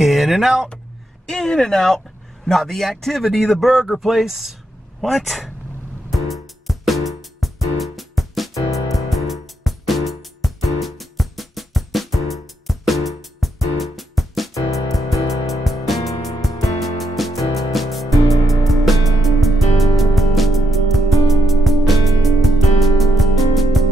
In and out, in and out. Not the activity, the burger place. What?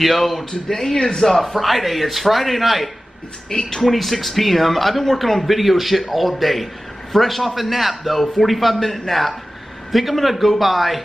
Yo, today is uh, Friday. It's Friday night. It's 8:26 p.m. I've been working on video shit all day. Fresh off a nap though, 45 minute nap. Think I'm gonna go buy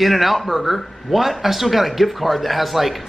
In-N-Out Burger. What? I still got a gift card that has like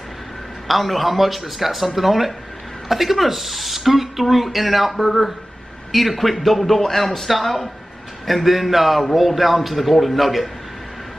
I don't know how much, but it's got something on it. I think I'm gonna scoot through In-N-Out Burger, eat a quick double double animal style, and then uh, roll down to the Golden Nugget.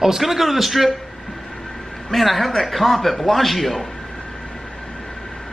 I was gonna go to the strip Man, I have that comp at Bellagio.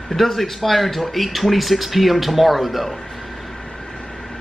It doesn't expire until 8.26 p.m. tomorrow, though.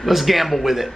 Let's gamble with it.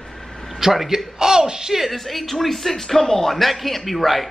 Try to get... Oh, shit, it's 8.26. Come on, that can't be right.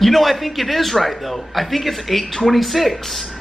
You know, I think it is right, though. I think it's 8.26.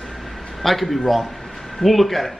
I could be wrong. We'll look at it.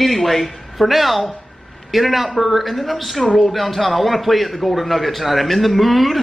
Anyway, for now, In-N-Out Burger, and then I'm just going to roll downtown. I want to play at the Golden Nugget tonight. I'm in the mood.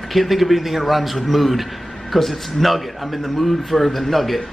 I can't think of anything that rhymes with mood because it's nugget. I'm in the mood for the nugget.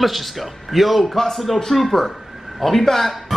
Let's just go. Yo, Casa del Trooper. I'll be back.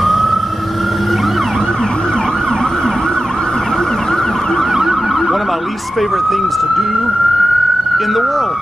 One of my least favorite things to do in the world.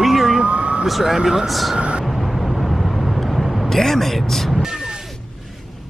We hear you, Mr. Ambulance. Damn it.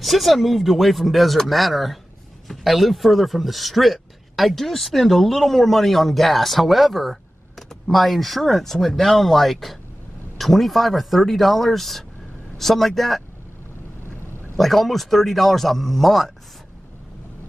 Since I moved away from Desert Manor, I live further from the strip. I do spend a little more money on gas. However, my insurance went down like 25 or 30 dollars, something like that. Like almost 30 dollars a month.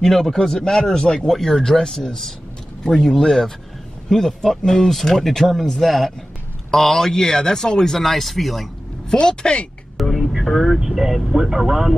You know, because it matters like what your address is, where you live. Who the fuck knows what determines that? Oh yeah, that's always a nice feeling. Full tank. Kurds and Iran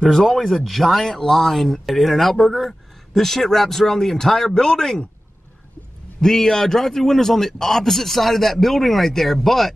There's always a giant line at In-N-Out Burger. This shit wraps around the entire building. The uh, drive-through windows on the opposite side of that building right there. But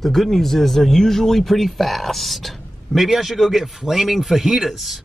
the good news is they're usually pretty fast. Maybe I should go get flaming fajitas.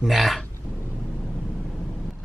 Nah.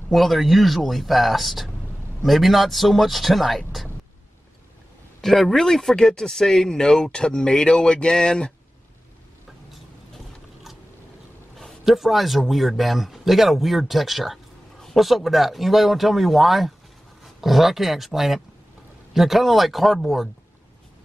Well, they're usually fast. Maybe not so much tonight. Did I really forget to say no tomato again? Their fries are weird, man. They got a weird texture. What's up with that? Anybody want to tell me why? Because I can't explain it. They're kind of like cardboard.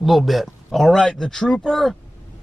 A little bit. All right, the Trooper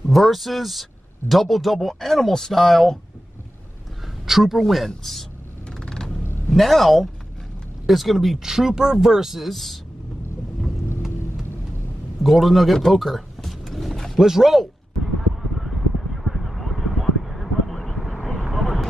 versus Double Double Animal Style. Trooper wins. Now, it's going to be Trooper versus Golden Nugget Poker. Let's roll.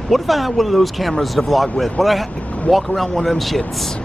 What if I had one of those cameras to vlog with? What if I had to walk around one of them shits?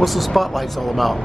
What's the spotlights all about?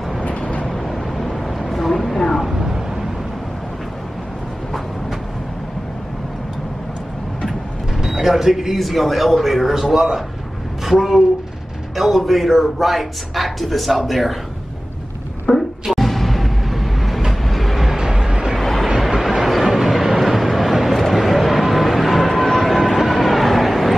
Going now. I gotta take it easy on the elevator. There's a lot of pro elevator rights activists out there.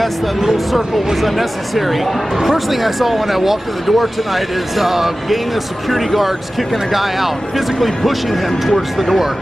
Yes, that little circle was unnecessary. First thing I saw when I walked in the door tonight is a gang of security guards kicking a guy out, physically pushing him towards the door.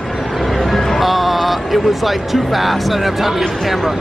Uh, it was like too fast. I didn't have time to get the camera.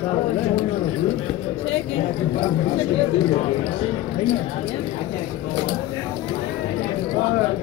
Thank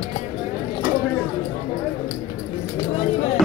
you.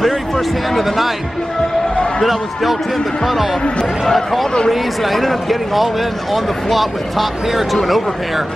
Very first hand of the night that I was dealt in the cutoff. I called a raise and I ended up getting all in on the flop with top pair to an overpair.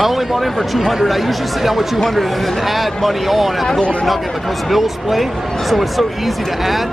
I only bought in for 200. I usually sit down with 200 and then add money on at the Golden Nugget because bills play, so it's so easy to add.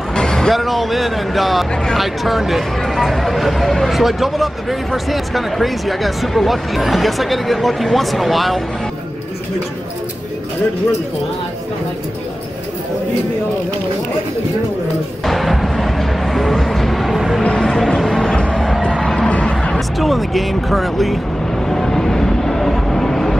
Got it all in and uh, I turned it. So I doubled up the very first hand. It's kind of crazy. I got super lucky. I guess I got to get lucky once in a while. Heard the before. Still in the game currently.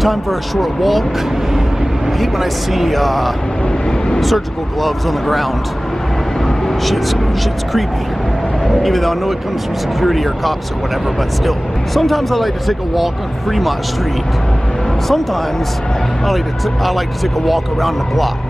Time for a short walk. I hate when I see uh, surgical gloves on the ground. Shit's, shit's creepy. Even though I know it comes from security or cops or whatever, but still. Sometimes I like to take a walk on Fremont Street. Sometimes I like to, I like to take a walk around the block.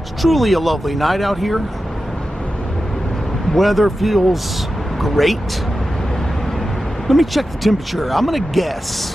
It's truly a lovely night out here. Weather feels great. Let me check the temperature. I'm gonna guess.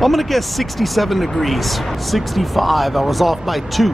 I'm gonna guess 67 degrees. 65. I was off by two.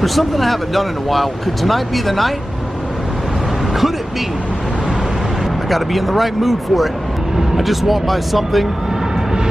There's something I haven't done in a while. Could tonight be the night? Could it be? I gotta be in the right mood for it. I just walked by something.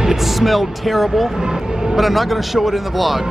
It smelled terrible, but I'm not gonna show it in the vlog.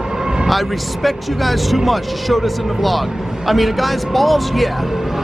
I respect you guys too much to show this in the vlog. I mean, a guy's balls, yeah,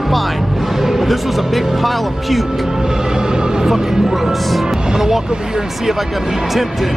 fine. But this was a big pile of puke. Fucking gross. I'm gonna walk over here and see if I can be tempted.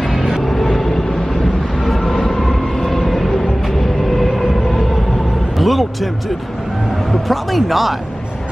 Little tempted, but probably not.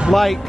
Like,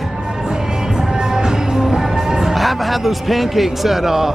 haven't had those pancakes at, uh,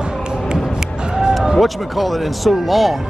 it in so long.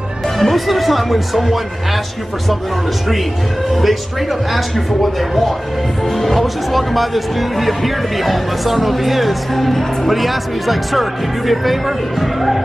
Most of the time when someone asks you for something on the street, they straight up ask you for what they want. I was just walking by this dude, he appeared to be homeless, I don't know if he is, but he asked me, he's like, sir, can you do me a favor?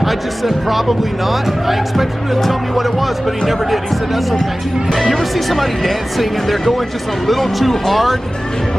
I just said, probably not. I expected him to tell me what it was, but he never did. He said, that's okay. You ever see somebody dancing and they're going just a little too hard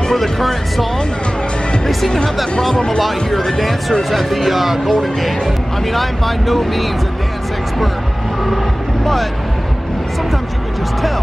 for the current song? They seem to have that problem a lot here, the dancers at the uh, Golden Gate. I mean, I'm by no means a dance expert, but sometimes you can just tell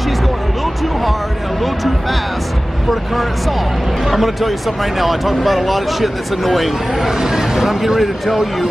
she's going a little too hard and a little too fast for the current song. I'm gonna tell you something right now. I talk about a lot of shit that's annoying, and I'm getting ready to tell you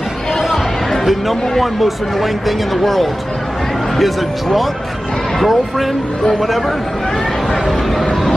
the number one most annoying thing in the world is a drunk girlfriend or whatever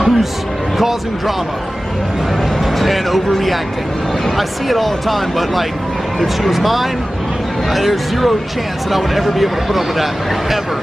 who's causing drama and overreacting. I see it all the time, but like, if she was mine, uh, there's zero chance that I would ever be able to put up with that, ever,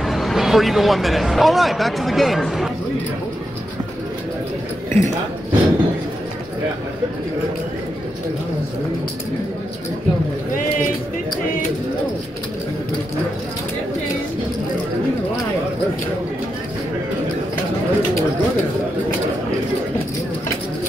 for even one minute. All right, back to the game. Wait, 15. 15.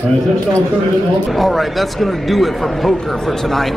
All right, that's gonna do it for poker for tonight.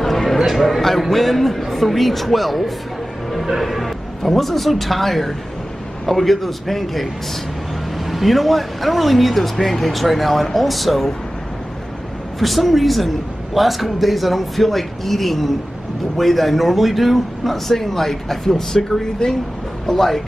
I win 312. If I wasn't so tired, I would get those pancakes. You know what? I don't really need those pancakes right now. And also, for some reason, last couple days I don't feel like eating the way that I normally do. I'm not saying like I feel sick or anything, but like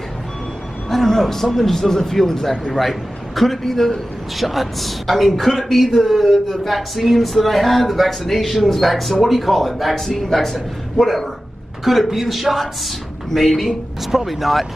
I don't know, something just doesn't feel exactly right. Could it be the shots? I mean, could it be the, the vaccines that I had, the vaccinations, vaccine, what do you call it? Vaccine, vaccine, whatever. Could it be the shots? Maybe. It's probably not.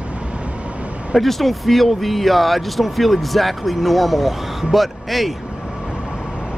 I just don't feel the, uh, I just don't feel exactly normal. But hey,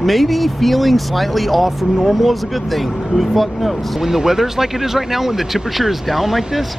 maybe feeling slightly off from normal is a good thing. Who the fuck knows? When the weather's like it is right now, when the temperature is down like this,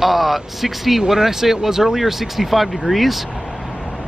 uh, 60, what did I say it was earlier? 65 degrees.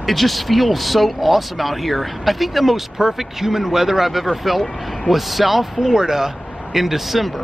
It just feels so awesome out here. I think the most perfect human weather I've ever felt was South Florida in December.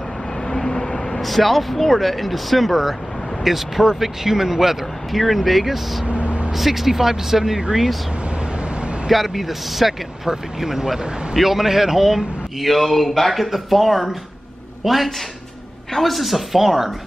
South Florida in December is perfect human weather. Here in Vegas, 65 to 70 degrees, gotta be the second perfect human weather. Yo, I'm gonna head home. Yo, back at the farm. What? How is this a farm?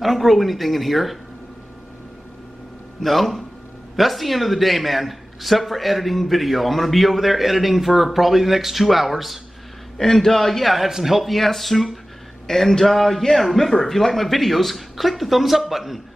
I don't grow anything in here. No? That's the end of the day, man. Except for editing video. I'm gonna be over there editing for probably the next two hours. And uh, yeah, I had some healthy ass soup And uh, yeah, remember, if you like my videos, click the thumbs up button.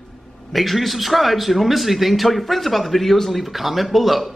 Make sure you subscribe so you don't miss anything. Tell your friends about the videos and leave a comment below.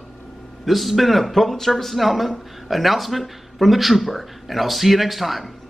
This has been a public service announcement, announcement from the Trooper, and I'll see you next time.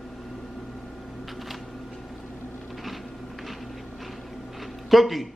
Cookie.